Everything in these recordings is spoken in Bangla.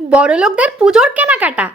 বড়লোকদের পুজোর কেনাকাটা।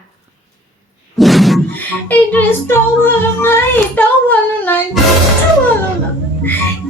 এই ড্রেসটাও ভালো না এটাও ভালো না কিচ্ছু ভালো না।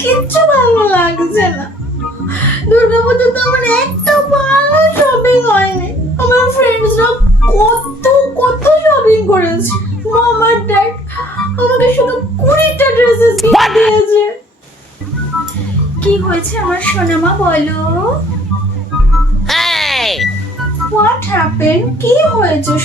কিচ্ছু ভালো লাগছে না। দুর্গাপুজো তো আমার একটা ভালো শপিং হয়নি। আমার ফ্রেন্ডসরা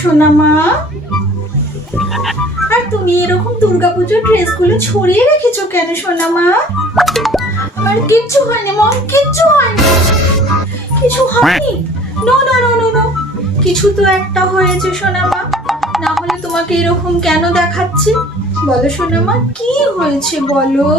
হয়েছে সোনামা আর তুমি এরকম দুর্গাপুজোর ড্রেসগুলো ছড়িয়ে রেখেছো কেন সোনামা আর কিচ্ছু হয়নি, মম, কিচ্ছু হয়নি। কিছু হয়নি? No no no no no কিছু তো একটা হয়েছে সোনামা না হলে তোমাকে এরকম কেন দেখাচ্ছে? বলো সোনামা কি হয়েছে বলো?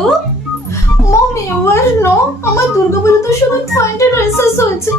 মম, এবার নো আমার দুর্গাপুজোতে শুধু টোয়েন্টি ড্রেসেস হয়েছে।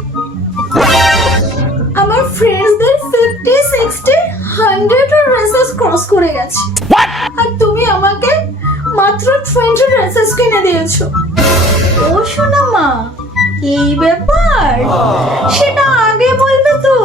আমার ফ্রেন্ডসদের fifty sixty hundred dresses cross করে গেছে। আর তুমি আমাকে মাত্র টোয়েন্টি ড্রেসেস কিনে দিয়েছ। ও শোনা মা এই ব্যাপার? সেটা আগে বলবে তো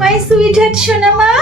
মাই সুইট হার্ট সোনা মা।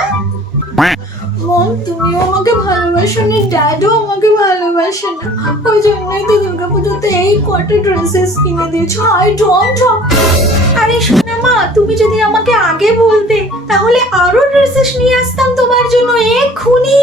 মম তুমিও আমাকে ভালোবাসো না ড্যাডও আমাকে ভালোবাসে না। ওই জন্যই তো দুর্গাপুজোতে এই কটা ড্রেসেস কিনে দিয়েছ। আই ডোন্ট আরে শোনা মা, তুমি যদি আমাকে আগে বলতে, তাহলে আরও ড্রেসেস নিয়ে আসতাম তোমার জন্য, এক্ষুনি।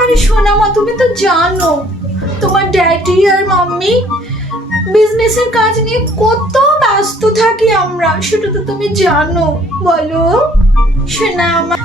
আরে শোনা মা, তুমি তো জানো, তোমার ড্যাডি আর মাম্মি বিজনেসের কাজ নিয়ে কত ব্যস্ত থাকি আমরা, সেটা তো তুমি জানো। বলো শোনা মা।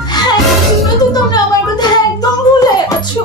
তো তোমরা আমার কথা একদম ভুলে গেছো।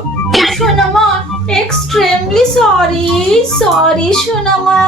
শোনা মা এক্সট্রিমলি সরি সরি শোনা মা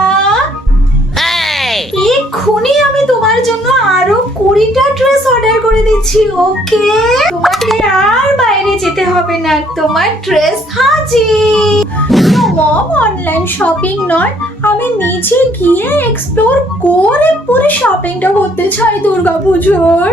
এক্ষুনি আমি তোমার জন্য আরও কুড়িটা ড্রেস অর্ডার করে দিচ্ছি ওকে তোমাকে আর বাইরে যেতে হবে না তোমার ড্রেস হাজির। মম অনলাইন শপিং নয় আমি নিজে গিয়ে এক্সপ্লোর করে পুরো শপিংটা করতে চাই দুর্গা পুজোর।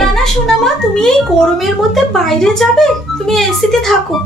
না না সোনামা তুমি এই গরমের মধ্যে বাইরে যাবে? তুমি এসিতে থাকো।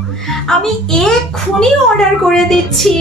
আমি এক্ষুনি অর্ডার করে দিচ্ছি।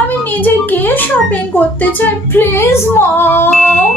আমি নিজে গিয়ে শপিং করতে চাই প্লিজ মম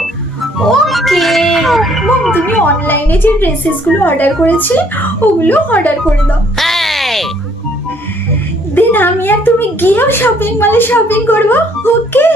ওকে মম তুমি অনলাইনে যে ড্রেসেসগুলো অর্ডার করেছি ওগুলো অর্ডার করে দাও। দেন আমি আর তুমি গিয়েও শপিং মলে শপিং করব ওকে?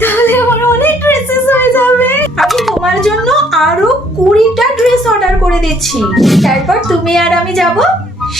তাহলে আমার অনেক ড্রেসেস হয়ে যাবে। আমি তোমার জন্য আরও কুড়িটা ড্রেস অর্ডার করে দিচ্ছি। তারপর তুমি আর আমি যাব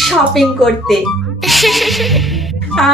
শপিং করতে।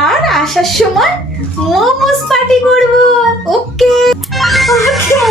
আর আসার সময় মোমোস পার্টি করব ওকে? ওকে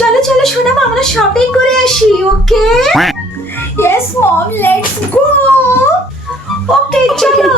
চলো চলো শোনাম আমরা শপিং করে আসি ওকে? ইয়েস মম লেটস গো ওকে চলো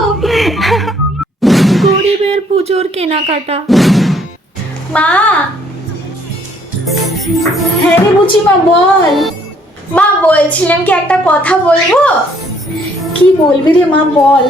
গরিবের পুজোর কেনাকাটা। মা। হ্যাঁ রে বুচি মা বল। মা বলছিলাম কি একটা কথা বলব? কি বলবি রে মা বল।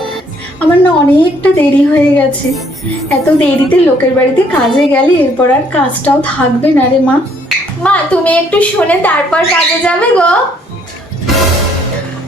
আমার না অনেকটা দেরি হয়ে গেছে। এত দেরিতে লোকের বাড়িতে কাজে গেলে এরপর আর কাজটাও থাকবে না রে মা। মা তুমি একটু শুনে তারপর কাজে যাবে গো।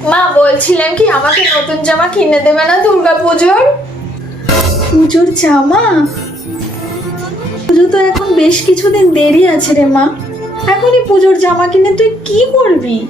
মা বলছিলাম কি আমাকে নতুন জামা কিনে দেবে না দুর্গা পুজোর? পুজোর জামা? পুজো তো এখন বেশ কিছুদিন দেরি আছে রে মা। এখনই পুজোর জামা কিনে তুই কি করবি?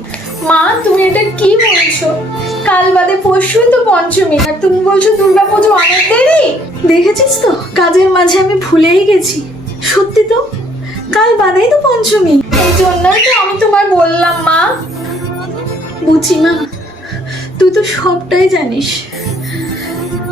মা তুমি এটা কি বলছো? কাল বাদে পরশুই তো পঞ্চমী আর তুমি বলছো দুর্গা পুজো অনেক দেরি? দেখেছিস তো কাজের মাঝে আমি ভুলেই গেছি। সত্যি তো কাল বাদেই তো পঞ্চমী। এই জন্যই তো আমি তোমায় বললাম মা। বুঝি মা তুই তো সবটাই জানিস।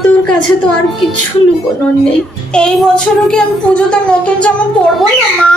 তোর কাছে তো আর কিছু লুকোনোর নেই। এই বছরও কি আমি পুজোতে নতুন জামা পরবো না মা?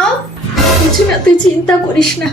কিছু না তুই চিন্তা করিস না।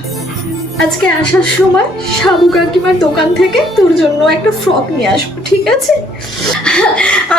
আজকে আসার সময় সাবু কাকিমার দোকান থেকে তোর জন্য একটা ফ্রক নিয়ে আসব ঠিক আছে?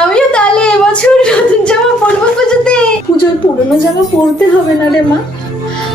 আমিও তাহলে এবছর নতুন জামা পরবো পুজোতে। পুজোর পুরনো জামা পরতে হবে না রে মা।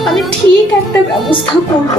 আমি ঠিক একটা ব্যবস্থা করব।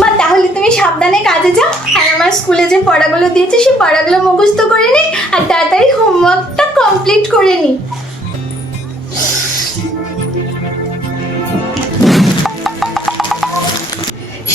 মা, তাহলে তুমি সাবধানে কাজে যাও। আর আমার স্কুলে যে পড়াগুলো দিয়েছে, সেই পড়াগুলো মুখস্থ করে নি আর তাড়াতাড়ি হোমওয়ার্কটা কমপ্লিট করে নি।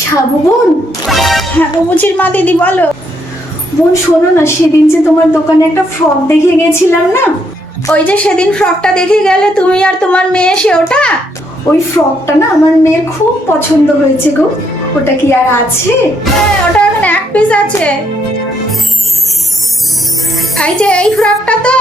সাবু বোন? হ্যাঁ মুচির মা দিদি, বলো। বোন, শোনো না, সেদিন যে তোমার দোকানে একটা ফ্রক দেখে গেছিলাম না? ওই যে সেদিন ফ্রকটা দেখে গেলে তুমি আর তোমার মেয়ে, সে ওটা? ওই ফ্রকটা না আমার মেয়ের খুব পছন্দ হয়েছে গো। ওটা কি আর আছে? হ্যাঁ ওটা এখন এক পিস আছে। এই যে এই ফ্রকটা তো?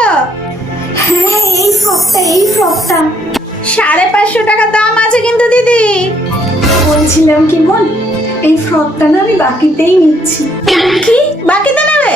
হ্যাঁ এই ফ্রকটা এই ফ্রকটা সাড়ে পাঁচশো টাকা দাম আছে কিন্তু দিদি। বলছিলাম কি বল এই ফ্রকটা না আমি বাকিতেই নিচ্ছি। কি? বাকিতে নেবে?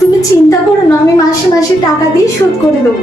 তুমি চিন্তা করো না আমি মাসে মাসে টাকা দিয়ে শোধ করে দেবো।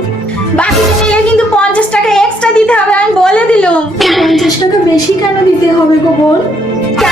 বাকিতে নিলে কিন্তু পঞ্চাশ টাকা এক্সট্রা দিতে হবে আমি বলে দিলাম। পঞ্চাশ টাকা বেশি কেন দিতে হবে গো বোন মাস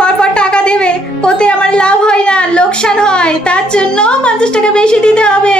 পর পর টাকা দেবে। ওতে আমার লাভ হয় না লোকসান হয়। তার জন্য পঞ্চাশ টাকা বেশি দিতে হবে।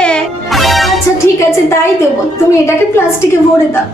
আচ্ছা ঠিক আছে তাই দেবো। তুমি এটাকে প্লাস্টিকে ভরে দাও।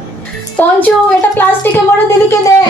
পঞ্চু এটা প্লাস্টিকে ভরে দিদিকে দে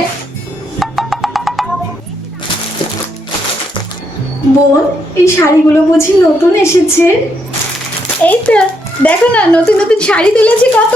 বোন এই শাড়িগুলো বুঝি নতুন এসেছে? এই তো দেখো না নতুন নতুন শাড়ি তুলেছি কত।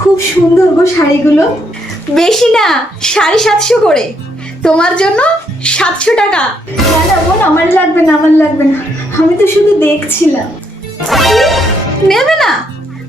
খুব সুন্দর গো শাড়িগুলো। বেশি না সাড়ে সাতশো করে। তোমার জন্য সাতশো টাকা। না বোন আমার লাগবে না, আমার লাগবে না। আমি তো শুধু দেখছিলাম। নেবে না।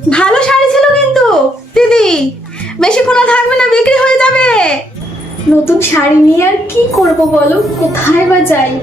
ভালো শাড়ি ছিল কিন্তু, দিদি। বেশিক্ষণ থাকবে না, বিক্রি হয়ে যাবে। নতুন শাড়ি নিয়ে আর কি করব বলো? কোথায় বা যাই?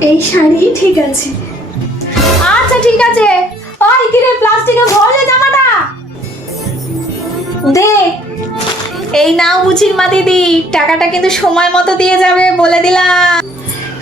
এই শাড়ি ঠিক আছে। আচ্ছা ঠিক আছে। ওই কিরে প্লাস্টিকে ভরলে জামাটা? দে। এই নাও বুঝির মা দিদি টাকাটা কিন্তু সময় মতো দিয়ে যাবে বলে দিলাম।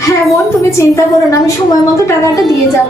হ্যাঁ বোন তুমি চিন্তা করো না আমি সময় মতো টাকাটা দিয়ে যাব।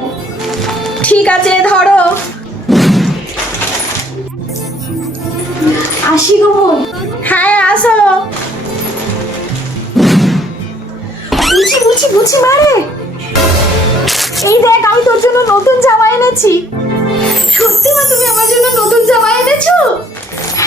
ঠিক আছে ধরো। আসি গো বোন। হ্যাঁ আসো। বুঝি বুঝি বুঝি মারে এই দেখ আমি তোর জন্য নতুন জামা এনেছি। সত্যি মা তুমি আমার জন্য নতুন জামা এনেছো?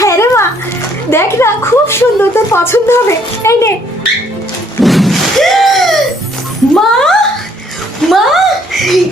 হ্যাঁ রে মা, দেখ না, খুব সুন্দর, তোর পছন্দ হবে। এই নে। মা মা,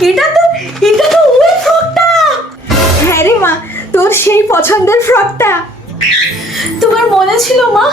এটা তো এটা তো ওই ফ্রকটা হ্যাঁ রে মা, তোর সেই পছন্দের ফ্রকটা তোমার মনে ছিল, মা,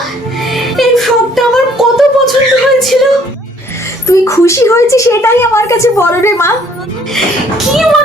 এই ফ্রকটা আমার কত পছন্দ হয়েছিল? তুই খুশি হয়েছিস সেটাই আমার কাছে বড় রে মা। কি মজা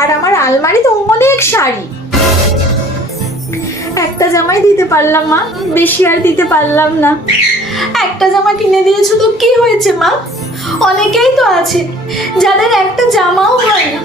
আর আমার আলমারি তো অনেক শাড়ি। একটা জামাই দিতে পারলাম মা, বেশি আর দিতে পারলাম না। একটা জামা কিনে দিয়েছ তো কি হয়েছে মা? অনেকেই তো আছে, যাদের একটা জামাও হয় না,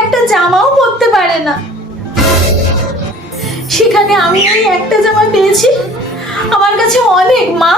একটা জামাও পরতে পারে না। সেখানে আমি এই একটা জামা পেয়েছি। আমার কাছে অনেক মা।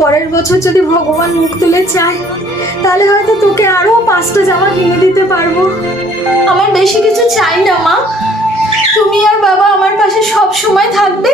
পরের বছর যদি ভগবান মুখ তুলে চায়, তাহলে হয়তো তোকে আরও পাঁচটা জামা কিনে দিতে পারব। আমার বেশি কিছু চাই না, মা। তুমি আর বাবা আমার পাশে সব সময় থাকবে,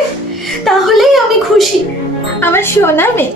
তাহলেই আমি খুশি। আমার সোনা মেয়ে।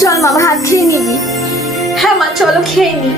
চল মামা হাত খেয়ে নিবি হ্যাঁ মা, চলো খেয়ে নি